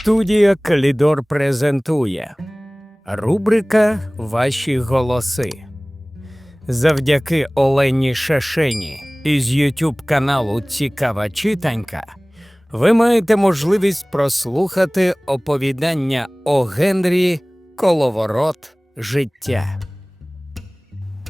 Студія Калідор презентує рубрика Ваші голоси. Завдяки Олені Шашені із YouTube каналу Цікава читанька ви маєте можливість прослухати оповідання о Генрі Коловорот життя.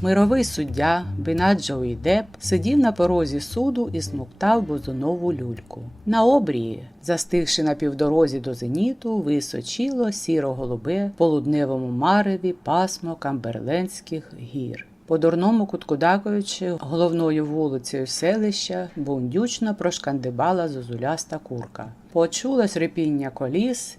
Мировий суддя Бінаджо Деп сидів на порозі суду і смоктав бузунову люльку. На обрії, застигши на півдорозі до зеніту, височило сіро-голубе в полудневому мареві пасмо Камберлендських гір. По дурному куткудаковичі головною вулицею селища бундючно прошкандибала зозуляста курка. Почулось рипіння коліс,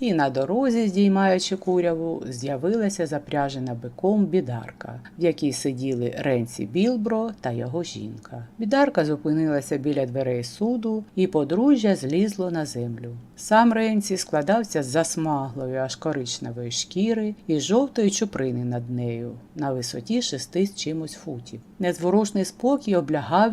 і на дорозі, здіймаючи куряву, з'явилася запряжена биком бідарка, в якій сиділи Ренці Білбро та його жінка. Бідарка зупинилася біля дверей суду, і подружжя злізло на землю. Сам Ренці складався з засмаглої аж коричневої шкіри і жовтої чуприни над нею на висоті шести з чимось футів. Незворушний спокій облягав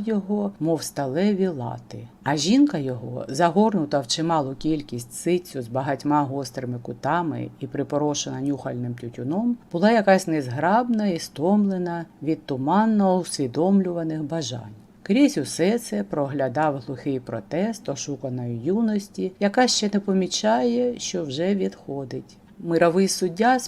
його, мов сталеві лати. А жінка його, загорнута в чималу кількість ситцю з багатьма гострими кутами і припорошена нюхальним тютюном, була якась незграбна і стомлена від туманно усвідомлюваних бажань. Крізь усе це проглядав глухий протест ошуканої юності, яка ще не помічає, що вже відходить. Мировий суддя з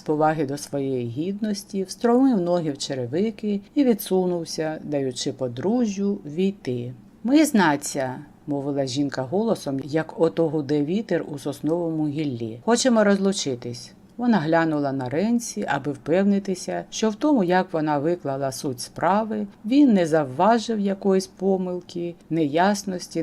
поваги до своєї гідності встромив ноги в черевики і відсунувся, даючи подружжю війти. Ми знаться, мовила жінка голосом, як ото гуде вітер у сосновому гіллі. Хочемо розлучитись. Вона глянула на Ренці, аби впевнитися, що в тому, як вона виклала суть справи, він не завважив якоїсь помилки, неясності,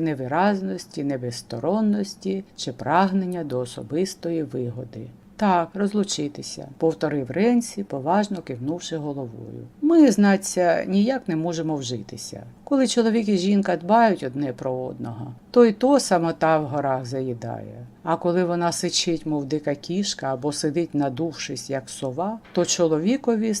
невиразності, небезсторонності чи прагнення до особистої вигоди. Так, розлучитися, повторив Ренсі, поважно кивнувши головою. Ми, знаться, ніяк не можемо вжитися. Коли чоловік і жінка дбають одне про одного, то й то самота в горах заїдає. А коли вона сичить, мов дика кішка, або сидить надувшись, як сова, то чоловікові з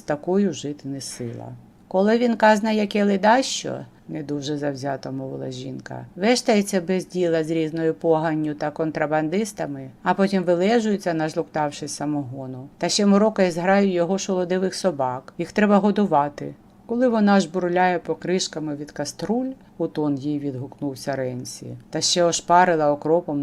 такою жити не сила. Коли він казна, яке ледащо, не дуже завзято мовила жінка. Вештається без діла з різною поганню та контрабандистами, а потім вилежується, нажлуктавшись самогону. Та ще морока і зграю його шолодивих собак. Їх треба годувати. Коли вона ж бурляє покришками від каструль, у тон їй відгукнувся Ренсі, та ще ошпарила окропом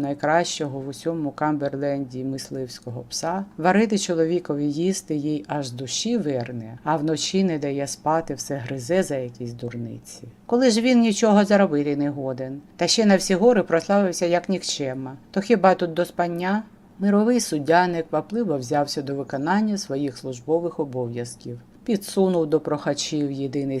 найкращого в усьому Камберленді мисливського пса, варити чоловікові їсти їй аж душі верне, а вночі не дає спати, все гризе за якісь дурниці. Коли ж він нічого заробити не годен, та ще на всі гори прославився як нікчема, то хіба тут до спання? Мировий суддя неквапливо взявся до виконання своїх службових обов'язків. Підсунув до прохачів єдиний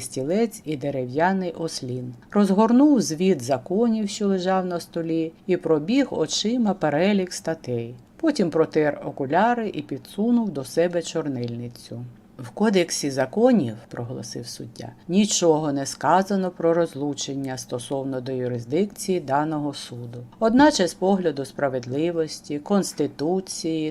стілець і дерев'яний ослін, розгорнув звіт законів, що лежав на столі, і пробіг очима перелік статей. Потім протер окуляри і підсунув до себе чорнильницю. В кодексі законів, проголосив суддя, нічого не сказано про розлучення стосовно до юрисдикції даного суду. Одначе з погляду справедливості, конституції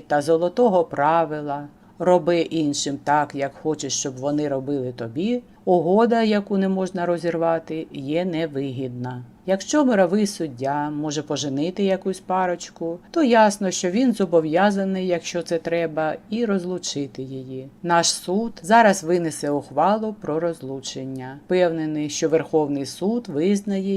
та золотого правила роби іншим так, як хочеш, щоб вони робили тобі, угода, яку не можна розірвати, є невигідна. Якщо мировий суддя може поженити якусь парочку, то ясно, що він зобов'язаний, якщо це треба, і розлучити її. Наш суд зараз винесе ухвалу про розлучення, впевнений, що Верховний суд визнає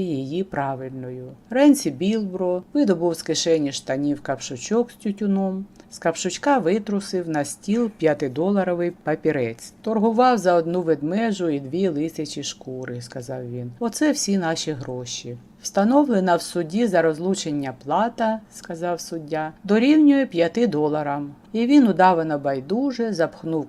її правильною. Ренсі Білбро видобув з кишені штанів капшучок з тютюном. З капшучка витрусив на стіл п'ятидоларовий папірець. Торгував за одну ведмежу і дві лисячі шкури, сказав він. Оце всі наші гроші. Встановлена в суді за розлучення плата, сказав суддя, дорівнює 5 доларам. І він удавано байдуже запхнув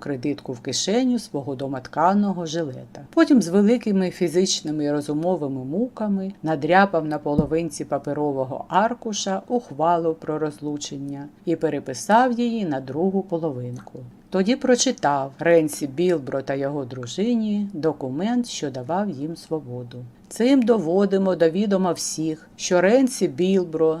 кредитку в кишеню свого домотканого жилета. Потім з великими фізичними і розумовими муками надряпав на половинці паперового аркуша ухвалу про розлучення і переписав її на другу половинку. Тоді прочитав Ренсі Білбро та його дружині документ, що давав їм свободу. Цим доводимо до відома всіх, що Ренсі Білбро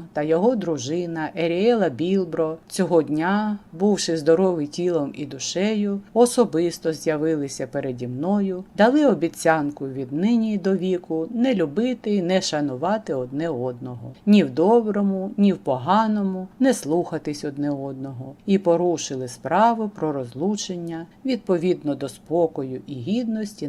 та його дружина Еріела Білбро цього дня, бувши здорові тілом і душею, особисто з'явилися переді мною, дали обіцянку віднині до віку не любити не шанувати одне одного, ні в доброму, ні в поганому, не слухатись одне одного, і порушили справу про розлучення відповідно до спокою і гідності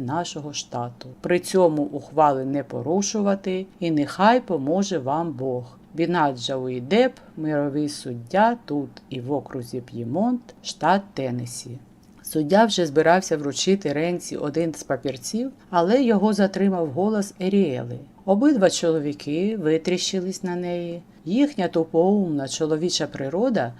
нашого штату. При цьому ухвали не порушувати, і нехай поможе вам Бог. Бінаджа Уідеп, мировий суддя тут і в окрузі П'ємонт, штат Теннессі. Суддя вже збирався вручити Ренці один з папірців, але його затримав голос Еріели. Обидва чоловіки витріщились на неї. Їхня тупоумна чоловіча природа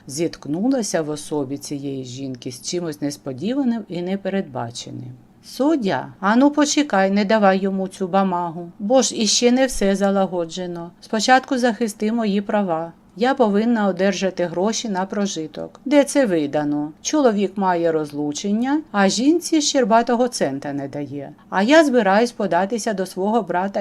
зіткнулася в особі цієї жінки з чимось несподіваним і непередбаченим. Суддя, ану почекай, не давай йому цю бамагу, бо ж іще не все залагоджено. Спочатку захисти мої права. Я повинна одержати гроші на прожиток. Де це видано? Чоловік має розлучення, а жінці щербатого цента не дає. А я збираюсь податися до свого брата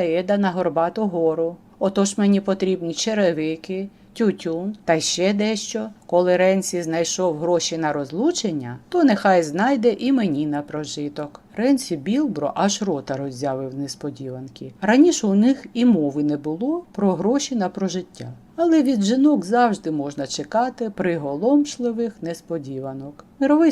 Еда на Горбату гору. Отож мені потрібні черевики, тютюн та ще дещо. Коли Ренсі знайшов гроші на розлучення, то нехай знайде і мені на прожиток. Ренсі Білбро аж рота роззявив несподіванки. Раніше у них і мови не було про гроші на прожиття. Але від жінок завжди можна чекати приголомшливих несподіванок. Мировий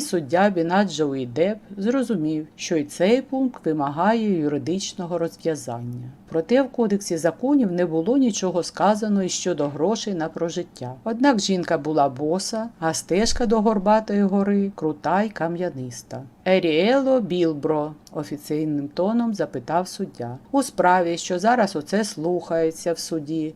суддя Бінаджа Уідеп зрозумів, що й цей пункт вимагає юридичного розв'язання. Проте в кодексі законів не було нічого сказано і щодо грошей на прожиття. Однак жінка була боса, а стежка до Горбатої гори крута й кам'яниста. Еріело Білбро, офіційним тоном запитав суддя. У справі, що зараз оце слухається в суді,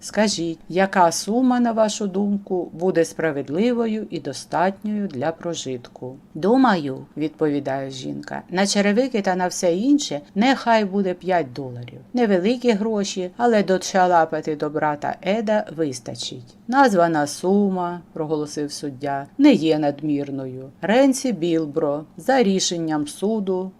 скажіть, яка сума, на вашу думку, буде справедливою і достатньою для прожитку? Думаю, відповідає жінка, на черевики та на все інше нехай буде 5 доларів. Невеликі гроші, але дочалапати до брата Еда вистачить. Названа сума, проголосив суддя, не є надмірною. Ренсі Білбро, за рішенням суду,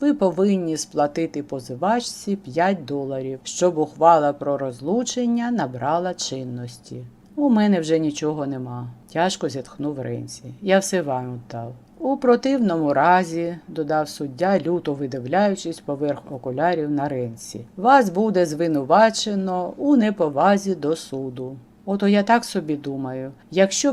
ви повинні сплатити позивачці 5 доларів, щоб ухвала про розлучення набрала чинності. У мене вже нічого нема, тяжко зітхнув Ренсі. Я все вам віддав. У противному разі, додав суддя, люто видивляючись поверх окулярів на Ренсі, вас буде звинувачено у неповазі до суду. Ото я так собі думаю, якщо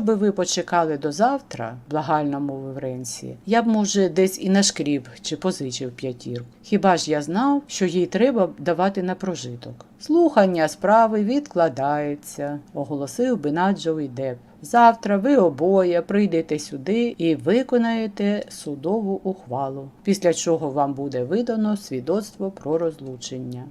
би ви почекали до завтра, благально мовив Ренсі, я б, може, десь і нашкріб чи позичив п'ятірку. Хіба ж я знав, що їй треба давати на прожиток? Слухання справи відкладається, оголосив Бенаджо Деп. Завтра ви обоє прийдете сюди і виконаєте судову ухвалу, після чого вам буде видано свідоцтво про розлучення.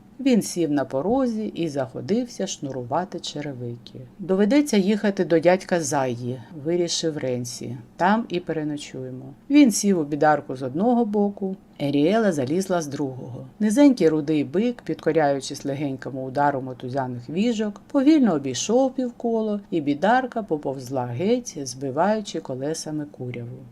Він сів на порозі і заходився шнурувати черевики. Доведеться їхати до дядька Зайї, вирішив Ренсі. Там і переночуємо. Він сів у бідарку з одного боку, Еріела залізла з другого. Низенький рудий бик, підкоряючись легенькому удару мотузяних віжок, повільно обійшов півколо, і бідарка поповзла геть, збиваючи колесами куряву.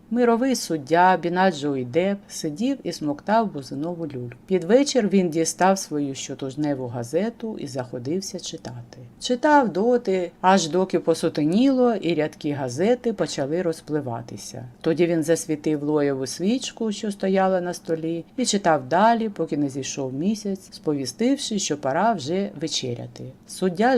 Мировий суддя Бінаджо Ідеп сидів і смоктав бузинову люльку. Під вечір він дістав свою щотижневу газету і заходився читати. Читав доти, аж доки посутеніло, і рядки газети почали розпливатися. Тоді він засвітив лоєву свічку, що стояла на столі і читав далі, поки не зійшов місяць, сповістивши, що пора вже вечеряти. Суддя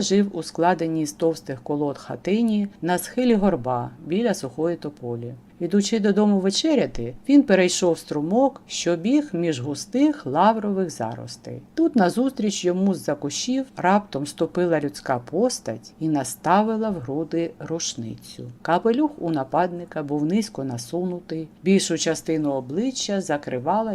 жив у складеній з товстих колод хатині на схилі горба біля сухої тополі. Ідучи додому вечеряти, він перейшов струмок, що біг між густих лаврових заростей. Тут назустріч йому з-за кущів раптом ступила людська постать і наставила в груди рушницю. Капелюх у нападника був низько насунутий, більшу частину обличчя закривала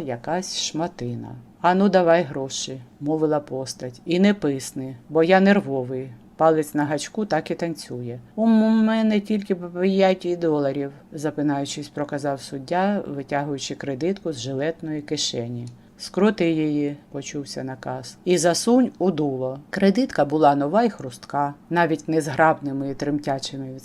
якась шматина. Ану, давай гроші, мовила постать, і не писни, бо я нервовий. Палець на гачку так і танцює. У мене тільки п'ять 5 доларів, запинаючись, проказав суддя, витягуючи кредитку з жилетної кишені. Скрути її, почувся наказ, і засунь у дуло. Кредитка була нова й хрустка, навіть незграбними і тремтячими від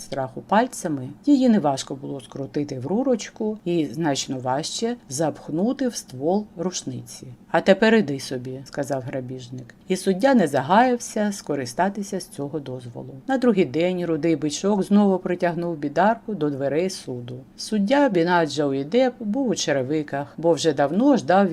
страху пальцями. Її неважко було скрутити в рурочку і значно важче запхнути в ствол рушниці. А тепер іди собі, сказав грабіжник. І суддя не загаявся скористатися з цього дозволу. На другий день рудий бичок знову притягнув бідарку до дверей суду. Суддя Бінаджа Уідеп був у черевиках, бо вже давно ждав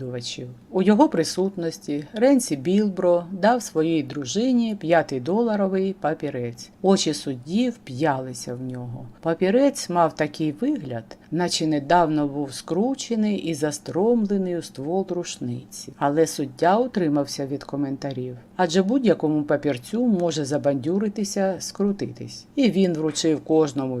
відвідувачів. У його присутності Ренсі Білбро дав своїй дружині п'ятидоларовий папірець. Очі судді вп'ялися в нього. Папірець мав такий вигляд, наче недавно був скручений і застромлений у ствол рушниці. Але суддя утримався від коментарів. Адже будь-якому папірцю може забандюритися, скрутитись. І він вручив кожному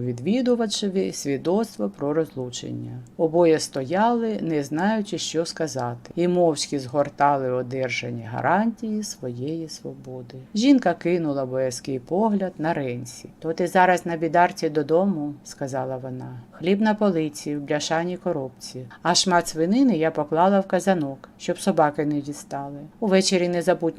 відвідувачеві свідоцтво про розлучення. Обоє стояли, не знаючи, що сказати, і мовчки згортали одержані гарантії своєї свободи. Жінка кинула боязкий погляд на Ренсі. То ти зараз на бідарці додому, сказала вона. Хліб на полиці, в бляшаній коробці, а шмат свинини я поклала в казанок, щоб собаки не дістали. Увечері не забудь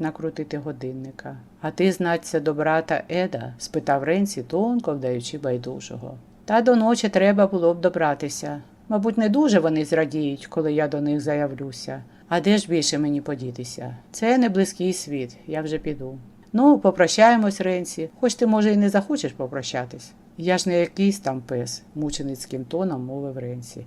накрутити годинника. А ти знаться до брата Еда? спитав Ренсі, тонко вдаючи байдужого. Та до ночі треба було б добратися. Мабуть, не дуже вони зрадіють, коли я до них заявлюся. А де ж більше мені подітися? Це не близький світ, я вже піду. Ну, попрощаємось, Ренсі, хоч ти, може, і не захочеш попрощатись. Я ж не якийсь там пес, мученицьким тоном мовив Ренсі,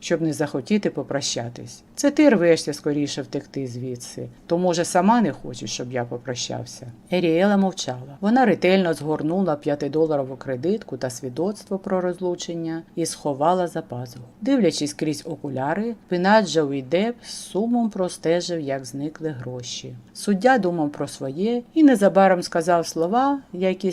щоб не захотіти попрощатись. Це ти рвешся скоріше втекти звідси, то, може, сама не хочеш, щоб я попрощався. Еріела мовчала. Вона ретельно згорнула п'ятидоларову кредитку та свідоцтво про розлучення і сховала за пазуху. Дивлячись крізь окуляри, Пінаджа Уідеп з сумом простежив, як зникли гроші. Суддя думав про своє і незабаром сказав слова, які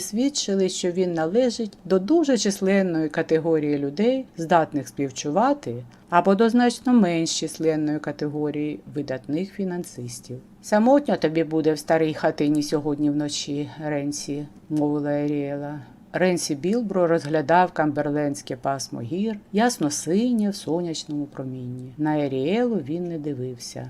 свідчили, що він належить до дуже численної категорії людей, здатних співчувати, або до значно менш численної категорії видатних фінансистів. Самотньо тобі буде в старій хатині сьогодні вночі, Ренсі, мовила Еріела. Ренсі Білбро розглядав камберлендське пасмо гір, ясно синє в сонячному промінні. На Еріелу він не дивився.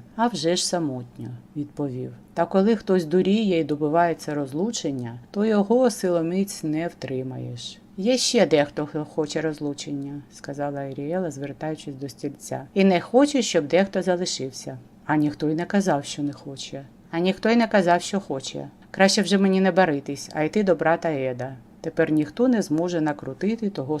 А вже ж самотньо, відповів. Та коли хтось дуріє і добивається розлучення, то його силоміць не втримаєш. Є ще дехто, хто хоче розлучення, сказала Еріела, звертаючись до стільця. І не хоче, щоб дехто залишився. А ніхто й не казав, що не хоче. А ніхто й не казав, що хоче. Краще вже мені не баритись, а йти до брата Еда. Тепер ніхто не зможе накрутити того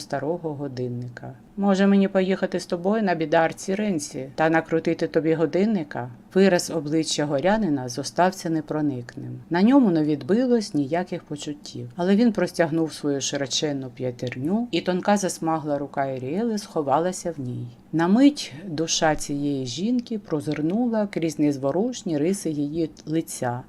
старого годинника. Може мені поїхати з тобою на бідарці Ренсі та накрутити тобі годинника? Вираз обличчя горянина зостався непроникним. На ньому не відбилось ніяких почуттів, але він простягнув свою широченну п'ятерню, і тонка засмагла рука Еріели сховалася в ній. На мить душа цієї жінки прозирнула крізь незворушні риси її лиця,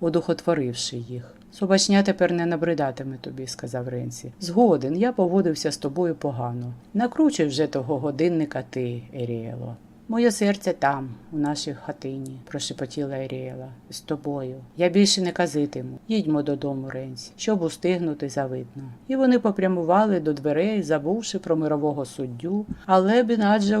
одухотворивши їх. Собачня тепер не набридатиме тобі, сказав Ренсі. Згоден, я поводився з тобою погано. Накручуй вже того годинника ти, Еріело. Моє серце там, у нашій хатині, прошепотіла Еріела. З тобою. Я більше не казитиму. Їдьмо додому, Ренсі, щоб устигнути завидно. І вони попрямували до дверей, забувши про мирового суддю, але Бінаджа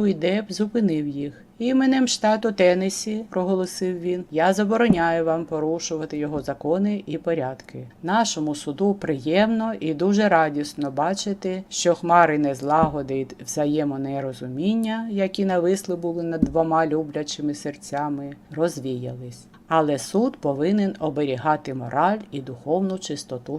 б, зупинив їх. Іменем штату Теннесі, проголосив він, я забороняю вам порушувати його закони і порядки. Нашому суду приємно і дуже радісно бачити, що хмари незлагоди й взаємонерозуміння, які нависли були над двома люблячими серцями, розвіялись. Але суд повинен оберігати мораль і духовну чистоту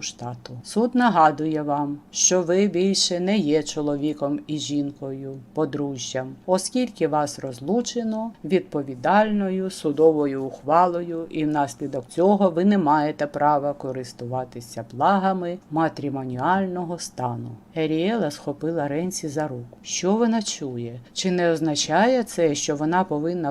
штату. Суд нагадує вам, що ви більше не є чоловіком і жінкою, подружжям, оскільки вас розлучено відповідальною судовою ухвалою, і внаслідок цього ви не маєте права користуватися благами матрімоніального стану. Еріела схопила Ренсі за руку. Що вона чує? Чи не означає це, що вона повинна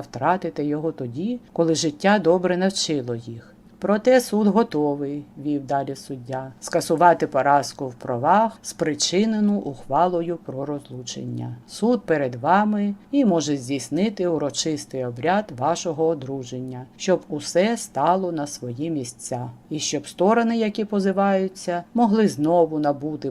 втратити його тоді, коли життя добре навчило їх? Проте суд готовий, вів далі суддя, скасувати поразку в правах, спричинену ухвалою про розлучення. Суд перед вами і може здійснити урочистий обряд вашого одруження, щоб усе стало на свої місця, і щоб сторони, які позиваються, могли знову набути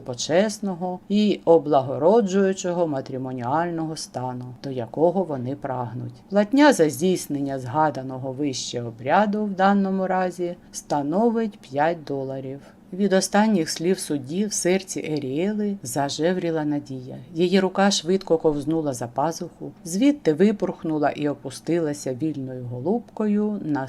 почесного і облагороджуючого матримоніального стану, до якого вони прагнуть. Платня за здійснення згаданого вище обряду в даному разі становить 5 доларів. Від останніх слів судді в серці Еріели зажевріла надія. Її рука швидко ковзнула за пазуху, звідти випорхнула і опустилася вільною голубкою на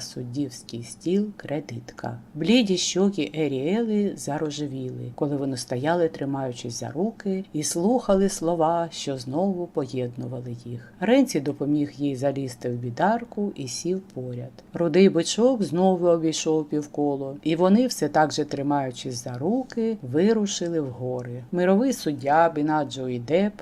суддівський стіл кредитка. Бліді щоки Еріели зарожевіли, коли вони стояли, тримаючись за руки, і слухали слова, що знову поєднували їх. Ренці допоміг їй залізти в бідарку і сів поряд. Рудий бичок знову обійшов півколо, і вони все так же тримаючись за руки, вирушили в гори. Мировий суддя Бінаджо і Деп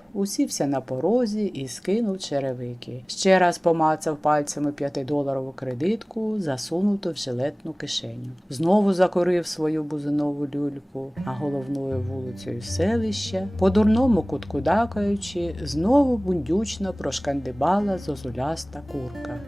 усівся на порозі і скинув черевики. Ще раз помацав пальцями п'ятидоларову кредитку, засунуту в жилетну кишеню. Знову закорив свою бузинову люльку, а головною вулицею селища, по дурному кутку дакаючи, знову бундючно прошкандибала зозуляста курка.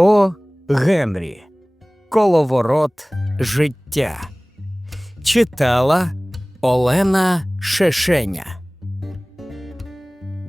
О. Генрі. Коловорот життя. Читала Олена Шешеня.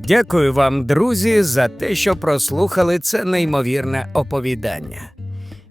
Дякую вам, друзі, за те, що прослухали це неймовірне оповідання.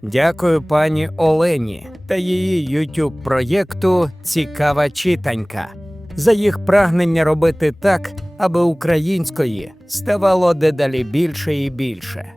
Дякую пані Олені та її YouTube проєкту Цікава читанька за їх прагнення робити так, аби української ставало дедалі більше і більше.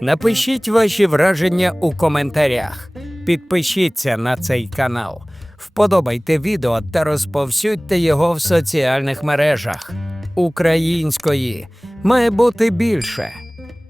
Напишіть ваші враження у коментарях. Підпишіться на цей канал, вподобайте відео та розповсюдьте його в соціальних мережах. Української має бути більше.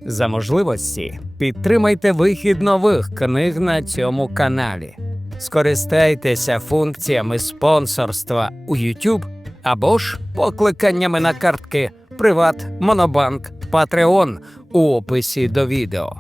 За можливості підтримайте вихід нових книг на цьому каналі. Скористайтеся функціями спонсорства у YouTube або ж покликаннями на картки Приват, Монобанк, Patreon у описі до відео.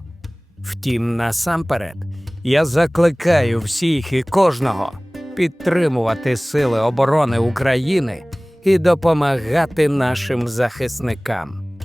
Втім, насамперед, я закликаю всіх і кожного підтримувати Сили оборони України і допомагати нашим захисникам.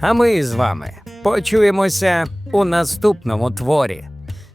А ми з вами почуємося у наступному творі.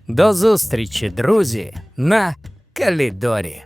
До зустрічі, друзі, на Калідорі.